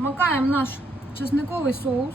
Макаємо наш чесниковий соус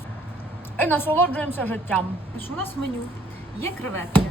і насолоджуємося життям. Що у нас в меню є креветки.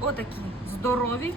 Отакі здорові.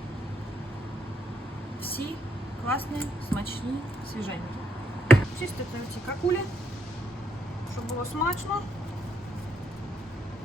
Всі класні, смачні, свіженькі. Чистите ці какулі, щоб було смачно.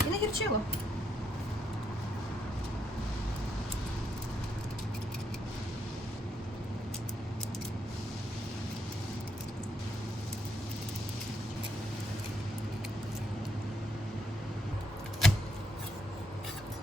І не гірчило.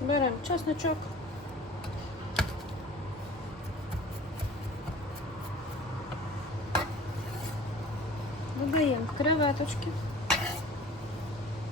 Беремо чесночок. Додаємо креветочки.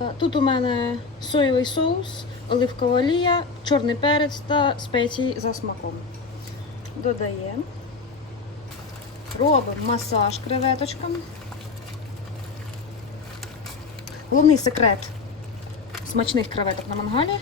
Е, Тут у мене соєвий соус, оливкова олія, чорний перець та спеції за смаком. Додаємо. Робимо масаж креветочкам. Головний секрет смачних креветок на мангалі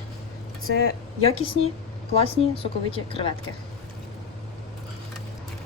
це якісні, класні соковиті креветки.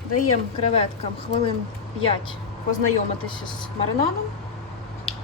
Даємо креветкам хвилин 5 познайомитися з маринадом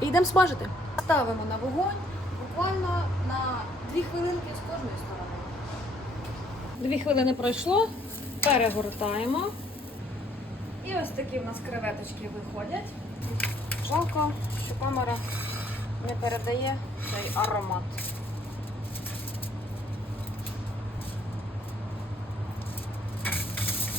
і йдемо смажити. Ставимо на вогонь буквально на 2 хвилинки з кожної сторони. Дві хвилини пройшло, перегортаємо. І ось такі в нас креветочки виходять. Жалко, що камера не передає цей аромат.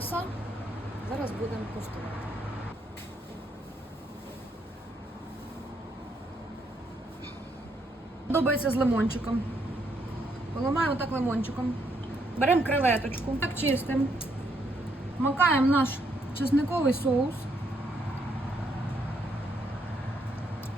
Краса. Зараз будемо куштувати. Подобається з лимончиком. Поламаємо так лимончиком. Беремо креветочку, так чистимо. Макаємо наш чесниковий соус.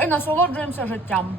І насолоджуємося життям.